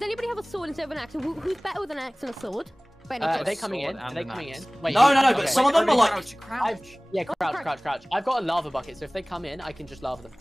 does anybody have a sword instead of an axe? Who, who's better with an axe and a sword? By any Uh, are chance? they coming in? Are they an coming in? Wait, No, you- no, no, but okay. some of them are like- Crouch, crouch. I've, yeah, Oh, crouch, crouch. crouch, crouch. I've got a lava bucket, so if they come in, I can just lava them.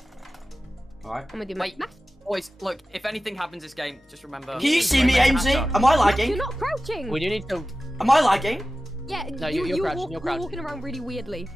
Alright. I'm with you, Wait. Max. Boys, look, if anything happens this game, just remember. Can you see me, Wait, wait, AMZ? Max, Am I lagging? You're lagging? not crouching. We do need to. Am I lagging? Yeah, No, you, you- you're you crouching, walk, you're you're crouching. walking around really weirdly.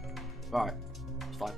Alright. It's fine.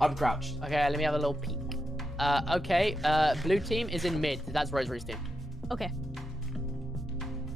I'm crouched. Okay, let me have a little peek. Uh, okay, uh, blue team is in mid. That's Rosary's team. Okay.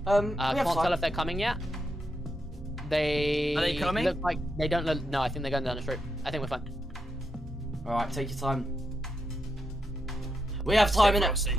Um, Uh, can't tell if they're coming yet. They. Are they coming? Look like they don't look. No, I think they're going down the street. I think we're fine. Alright, take your time. We have time in it. Rosie.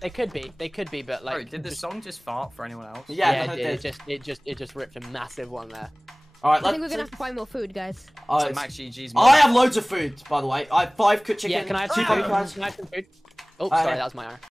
They could be. They could be, but like. Bro, did the just- song just fart for anyone else? Yeah, Yeah, no, it, it did. it just it just it just ripped a massive one there. Alright, I think we're gonna have to find more food, guys. uh, So it's- Max GG's. I have loads of food, by the way. I have five cooked chicken, yeah, can I have two some curry food? Can I have some food? Oh, Uh, sorry, that was my arrow.